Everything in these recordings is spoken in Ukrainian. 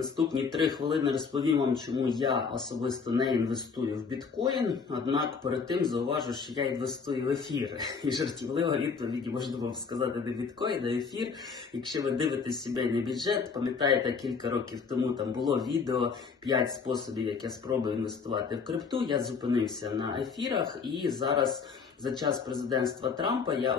Наступні три хвилини розповім вам, чому я особисто не інвестую в біткоін. Однак перед тим зауважу, що я інвестую в ефір. І жартівлива відповідь можна вам сказати не біткоін, а ефір. Якщо ви дивитесь сімейний бюджет, пам'ятаєте, кілька років тому там було відео 5 способів, як я спробую інвестувати в крипту. Я зупинився на ефірах і зараз. За час президентства Трампа я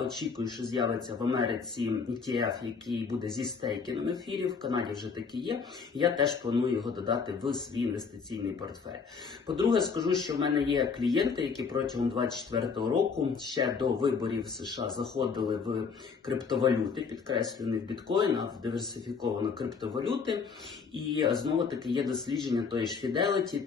очікую, що з'явиться в Америці ETF, який буде зі стейкінгом ефірів. В Канаді вже такі є. Я теж планую його додати в свій інвестиційний портфель. По-друге, скажу, що в мене є клієнти, які протягом 2024 року ще до виборів в США заходили в криптовалюти, підкреслюю, не в біткоін, а в диверсифіковану криптовалюти. І знову таки є дослідження тої ж Fidelity,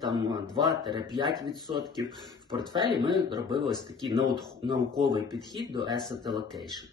там 2-5% в портфелі. Ми робили ось такий нау- науковий підхід до asset allocation.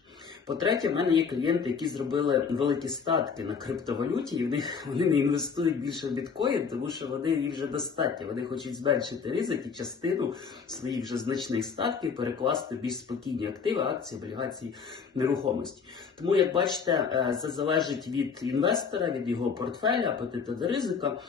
По-третє, в мене є клієнти, які зробили великі статки на криптовалюті, і в вони не інвестують більше в біткоін, тому що вони їх вже достатньо. Вони хочуть зменшити ризик і частину своїх вже значних статків перекласти в більш спокійні активи, акції, облігації, нерухомості. Тому, як бачите, е, це залежить від інвестора, від його портфеля, апетиту до ризика.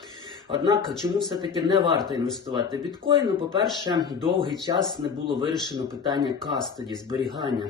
Однак, чому все-таки не варто інвестувати в біткоін? Ну, по-перше, довгий час не було вирішено питання кастоді, зберігання.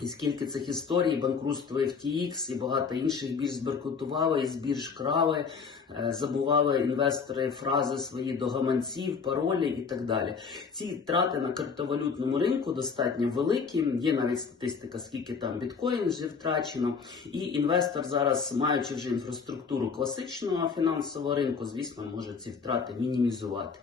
І скільки цих історій, банкрутство FTX і багато інших бірж зберкутували, із бірж крали, е, забували інвестори фрази свої до гаманців, паролі і так далі. Ці трати на криптовалютному ринку достатньо великі. Є навіть статистика, скільки там біткоін вже втрачено. І інвестор зараз, маючи вже інфраструктуру класичного фінансового ринку, звісно, може ці втрати мінімізувати.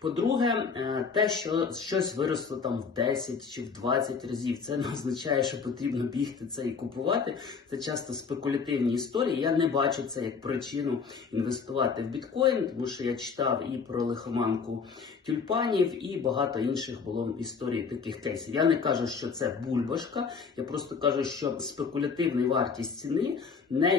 По-друге, е, те, що щось виросло там в 10 чи в 20 разів, це не означає, що потрібно бігти це і купувати. Це часто спекулятивні історії. Я не бачу це як причину інвестувати в біткоін, тому що я читав і про лихоманку тюльпанів, і багато інших було історій таких кейсів. Я не кажу, що це бульбашка. Я просто кажу, що спекулятивна вартість ціни не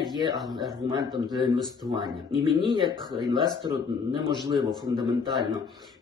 є аргументом до інвестування. І мені, як інвестору, неможливо фундаментально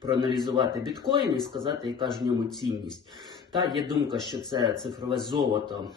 проаналізувати біткоін і сказати, яка ж в ньому цінність. Та є думка, що це цифрове золото.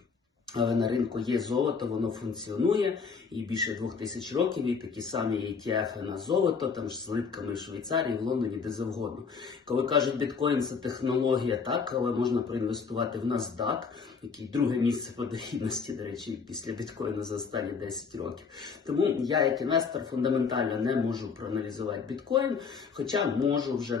Але на ринку є золото, воно функціонує і більше двох тисяч років, і такі самі ETF на золото, там ж слитками в Швейцарії, в Лондоні, де завгодно. Коли кажуть, біткоін це технологія, так, але можна проінвестувати в NASDAQ, який друге місце по дохідності, до речі, після біткоїну за останні 10 років. Тому я, як інвестор, фундаментально не можу проаналізувати біткоін, хоча можу вже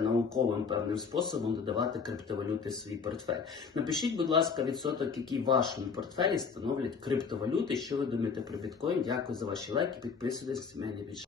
науковим певним способом додавати криптовалюти в свій портфель. Напишіть, будь ласка, відсоток, який в вашому портфелі становлять криптовалюти. Що ви думаєте про біткоін? Дякую за ваші лайки. Підписуйтесь Мене більше.